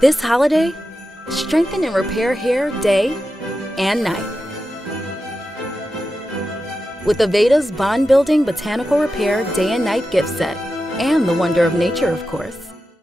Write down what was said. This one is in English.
This holiday, strengthen and repair hair day and night. With Aveda's bond building botanical repair day and night gift set, and the wonder of nature, of course.